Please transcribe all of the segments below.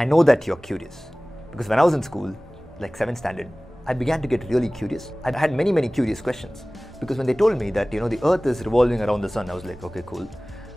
I know that you're curious because when I was in school, like 7th standard, I began to get really curious. I had many, many curious questions because when they told me that, you know, the earth is revolving around the sun, I was like, okay, cool.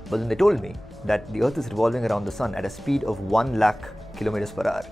But then they told me that the earth is revolving around the sun at a speed of 1 lakh kilometers per hour.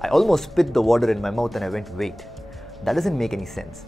I almost spit the water in my mouth and I went, wait, that doesn't make any sense.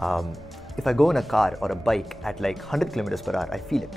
Um, if I go in a car or a bike at like 100 kilometers per hour, I feel it.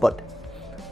But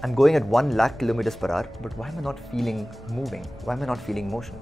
I'm going at 1 lakh kilometers per hour, but why am I not feeling moving? Why am I not feeling motion?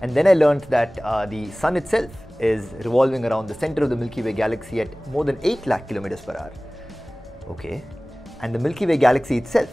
And then I learned that uh, the sun itself is revolving around the center of the Milky Way galaxy at more than 8 lakh kilometers per hour. Okay. And the Milky Way galaxy itself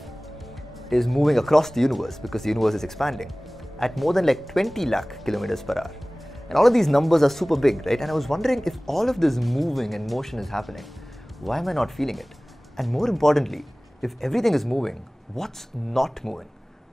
is moving across the universe because the universe is expanding at more than like 20 lakh kilometers per hour. And all of these numbers are super big, right? And I was wondering if all of this moving and motion is happening, why am I not feeling it? And more importantly, if everything is moving, what's not moving?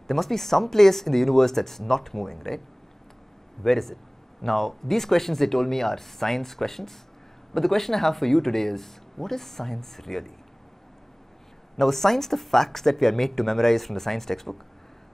There must be some place in the universe that's not moving, right? Where is it? Now, these questions they told me are science questions, but the question I have for you today is what is science really? Now, is science the facts that we are made to memorize from the science textbook?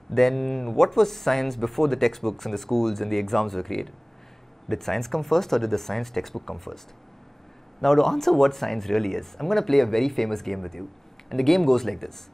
Then, what was science before the textbooks and the schools and the exams were created? Did science come first or did the science textbook come first? Now, to answer what science really is, I'm going to play a very famous game with you. And the game goes like this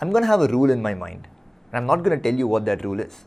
I'm going to have a rule in my mind, and I'm not going to tell you what that rule is,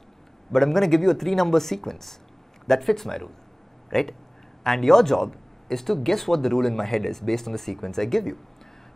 but I'm going to give you a three number sequence that fits my rule, right? And your job is to guess what the rule in my head is based on the sequence I give you.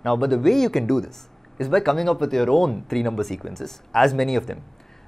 Now, but the way you can do this is by coming up with your own three number sequences, as many of them,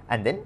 and then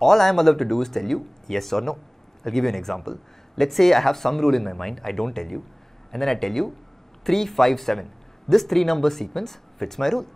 all I am allowed to do is tell you yes or no. I'll give you an example. Let's say I have some rule in my mind, I don't tell you, and then I tell you 3, 5, 7. This three number sequence fits my rule.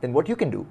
Then what you can do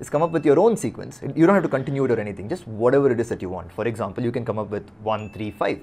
is come up with your own sequence. You don't have to continue it or anything, just whatever it is that you want. For example, you can come up with 1, 3, 5.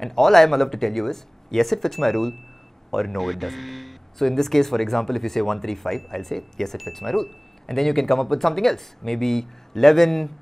And all I am allowed to tell you is yes, it fits my rule, or no, it doesn't. So in this case, for example, if you say 1, 3, 5, I'll say yes, it fits my rule. And then you can come up with something else, maybe 11,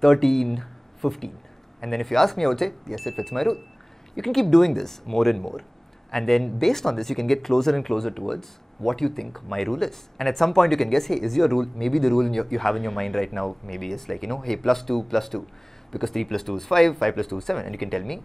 13, 15. And then if you ask me, I would say yes, it fits my rule. You can keep doing this more and more. And then based on this, you can get closer and closer towards what you think my rule is. And at some point you can guess, hey, is your rule, maybe the rule your, you have in your mind right now, maybe is like, you know, hey, plus 2, plus 2, because 3 plus 2 is 5, 5 plus 2 is 7, and you can tell me.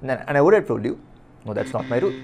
And, then, and I would have told you, no, that's not my rule.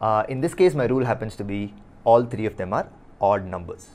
Uh, in this case, my rule happens to be all three of them are odd numbers,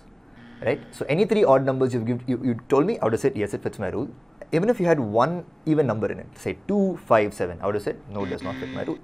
right? So any three odd numbers you've given, you, you told me, I would have said, yes, it fits my rule even if you had one even number in it, say 2, 5, 7, I would have said, no, it does not fit my rule.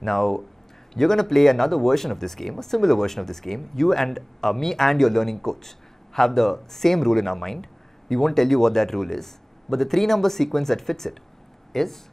Now, you're going to play another version of this game, a similar version of this game. You and uh, me and your learning coach have the same rule in our mind. We won't tell you what that rule is, but the three number sequence that fits it is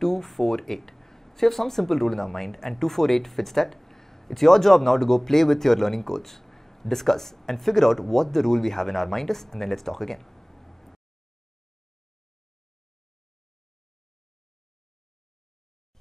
2, 4, 8. So you have some simple rule in our mind, and 2, 4, 8 fits that. It's your job now to go play with your learning coach, discuss, and figure out what the rule we have in our mind is, and then let's talk again.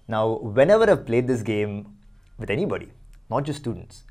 Now, whenever I've played this game with anybody, not just students,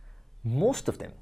most of them,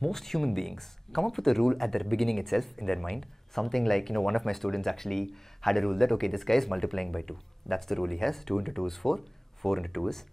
most human beings come up with a rule at the beginning itself in their mind. Something like, you know, one of my students actually had a rule that, okay, this guy is multiplying by 2. That's the rule he has. 2 into 2 is 4, 4 into 2 is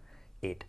8.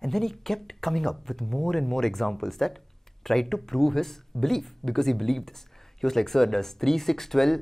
And then he kept coming up with more and more examples that tried to prove his belief because he believed this. He was like, sir, does 3, 6, 12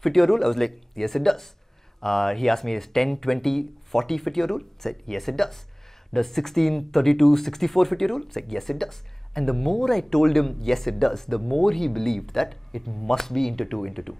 fit your rule? I was like, yes, it does. Uh, he asked me, is 10, 20, 40 fit your rule? I said, yes, it does. Does 16, 32, 64 fit your rule? I said, yes, it does. And the more I told him, yes, it does, the more he believed that it must be into 2 into 2.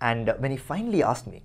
And when he finally asked me,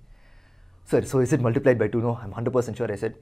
sir, so is it multiplied by 2? No, I'm 100% sure. I said,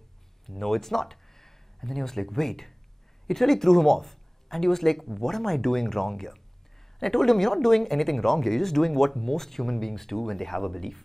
no, it's not. And then he was like, wait. It really threw him off. And he was like, what am I doing wrong here? And I told him, you're not doing anything wrong here. You're just doing what most human beings do when they have a belief.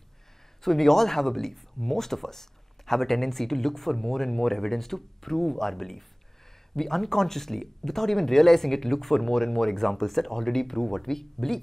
So we all have a belief. Most of us have a tendency to look for more and more evidence to prove our belief. We unconsciously, without even realizing it, look for more and more examples that already prove what we believe,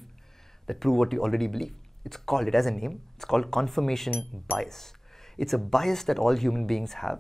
that prove what we already believe. It's called, it has a name, it's called confirmation bias. It's a bias that all human beings have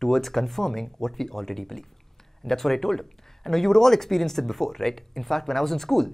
towards confirming what we already believe. And that's what I told him. And you would all experienced it before, right? In fact, when I was in school,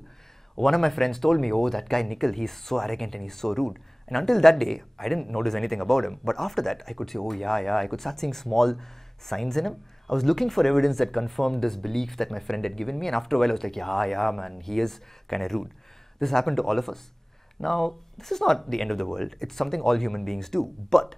one of my friends told me, oh, that guy Nikhil, he's so arrogant and he's so rude. And until that day, I didn't notice anything about him. But after that, I could say, oh, yeah, yeah, I could start seeing small signs in him. I was looking for evidence that confirmed this belief that my friend had given me. And after a while, I was like, yeah, yeah, man, he is kind of rude. This happened to all of us. Now, this is not the end of the world, it's something all human beings do. But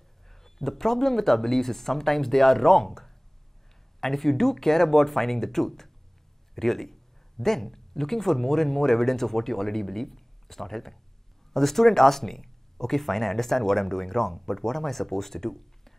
the problem with our beliefs is sometimes they are wrong. And if you do care about finding the truth, really, then looking for more and more evidence of what you already believe is not helping. Now, the student asked me, okay, fine, I understand what I'm doing wrong, but what am I supposed to do?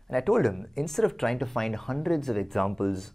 And I told him, instead of trying to find hundreds of examples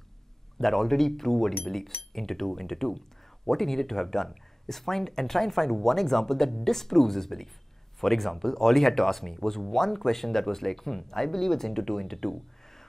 that already prove what he believes into two, into two, what he needed to have done is find and try and find one example that disproves his belief. For example, all he had to ask me was one question that was like, hmm, I believe it's into two, into two.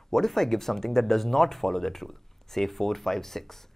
What if I give something that does not follow that rule? Say 4, 5, 6.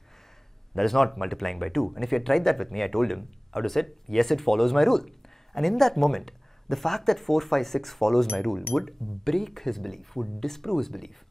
That is not multiplying by 2. And if he had tried that with me, I told him, I would have said, yes, it follows my rule. And in that moment, the fact that 4, 5, 6 follows my rule would break his belief, would disprove his belief.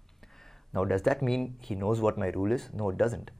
Now, does that mean he knows what my rule is? No, it doesn't.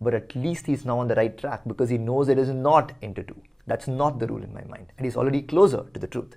But at least he's now on the right track because he knows it is not into 2. That's not the rule in my mind. And he's already closer to the truth.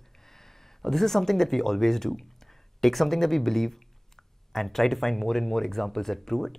Now, this is something that we always do. Take something that we believe and try to find more and more examples that prove it.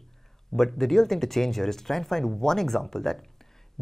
But the real thing to change here is to try and find one example that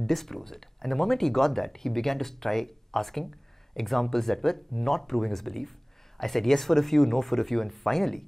disproves it. And the moment he got that, he began to try asking examples that were not proving his belief. I said yes for a few, no for a few, and finally,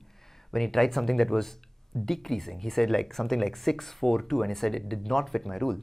when he tried something that was decreasing, he said like something like 6, 4, 2, and he said it did not fit my rule.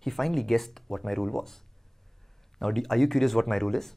He finally guessed what my rule was. Now, do, are you curious what my rule is?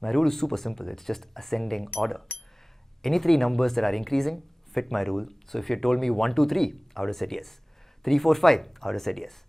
My rule is super simple. It's just ascending order. Any three numbers that are increasing fit my rule. So if you told me 1, 2, 3, I would have said yes. 3, 4, 5, I would have said yes.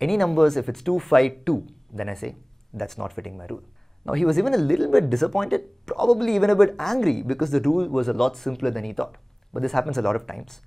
Any numbers, if it's 2, 5, 2, then I say that's not fitting my rule. Now he was even a little bit disappointed, probably even a bit angry because the rule was a lot simpler than he thought. But this happens a lot of times.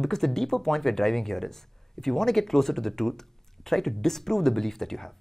Because the deeper point we're driving here is if you want to get closer to the truth, try to disprove the belief that you have.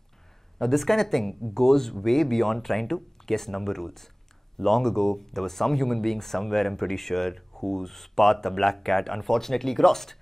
Now, this kind of thing goes way beyond trying to guess number rules. Long ago, there was some human being somewhere, I'm pretty sure, whose path the black cat unfortunately crossed.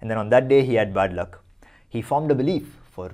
And then on that day, he had bad luck. He formed a belief, for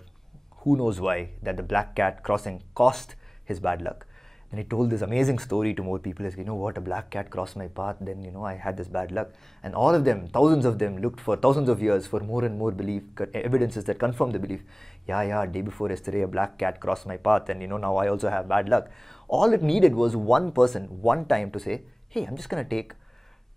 who knows why, that the black cat crossing cost his bad luck. And he told this amazing story to more people. He's, you know what, a black cat crossed my path, then, you know, I had this bad luck. And all of them, thousands of them, looked for thousands of years for more and more belief, evidences that confirm the belief. Yeah, yeah, day before yesterday, a black cat crossed my path, and, you know, now I also have bad luck. All it needed was one person, one time to say, hey, I'm just going to take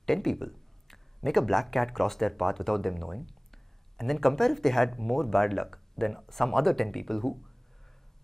10 people, make a black cat cross their path without them knowing, and then compare if they had more bad luck than some other 10 people who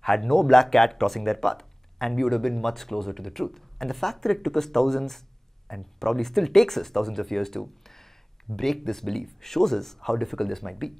had no black cat crossing their path. And we would have been much closer to the truth. And the fact that it took us thousands, and probably still takes us thousands of years to break this belief, shows us how difficult this might be.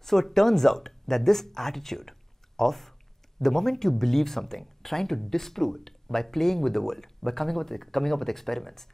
So it turns out that this attitude of the moment you believe something, trying to disprove it by playing with the world, by coming up with, coming up with experiments,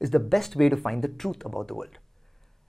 is the best way to find the truth about the world.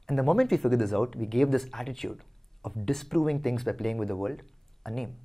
And the moment we figured this out, we gave this attitude of disproving things by playing with the world a name.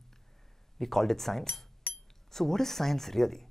We called it science. So, what is science really?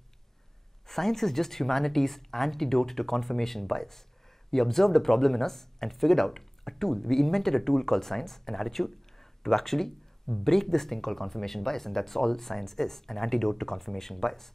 Science is just humanity's antidote to confirmation bias. We observed a problem in us and figured out a tool. We invented a tool called science, an attitude, to actually break this thing called confirmation bias. And that's all science is an antidote to confirmation bias.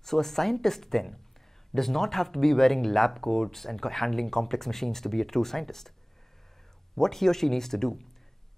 So, a scientist then does not have to be wearing lab coats and handling complex machines to be a true scientist. What he or she needs to do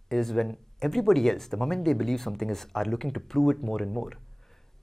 is when everybody else, the moment they believe something is, are looking to prove it more and more,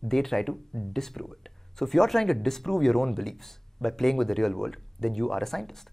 they try to disprove it. So if you're trying to disprove your own beliefs by playing with the real world, then you are a scientist.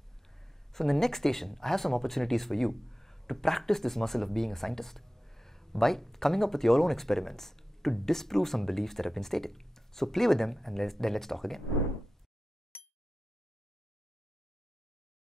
So in the next station, I have some opportunities for you to practice this muscle of being a scientist by coming up with your own experiments to disprove some beliefs that have been stated. So play with them and let's, then let's talk again.